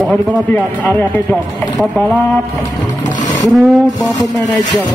Mohon perhatian area pedok. Pembalap, kru maupun manajer.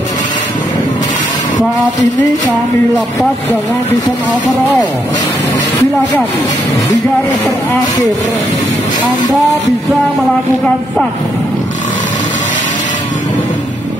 Saat ini kami lepas dengan desain overall. Silakan di garis terakhir Anda bisa melakukan start.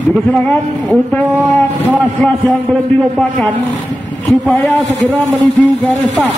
Dipersilakan untuk kelas-kelas yang belum dilombakan supaya segera menuju garis start.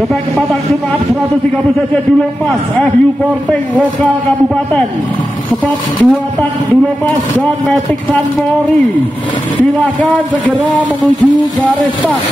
Bebek 4 tak Jumat 130 cc dulu Mas FU Porting lokal kabupaten. Spot 2 tak dulu Mas dan Matic Sanmori Silakan segera menuju garis start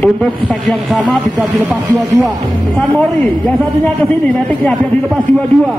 untuk spek yang sama bisa dilepas dua-dua. San Mori, yang satunya ke sini, metiknya biar dilepas dua-dua.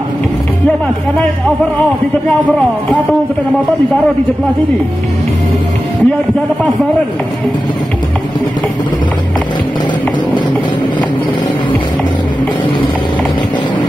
Ya mas, karena overall, tiketnya overall. Satu sepeda motor ditaruh di sebelah sini. Biar bisa lepas bareng.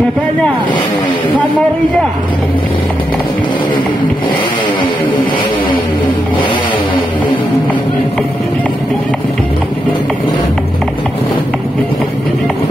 BB-nya, San Morinya. Thank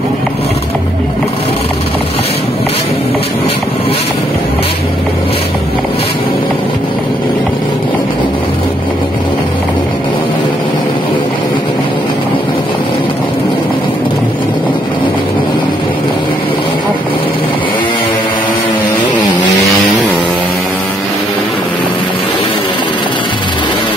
you.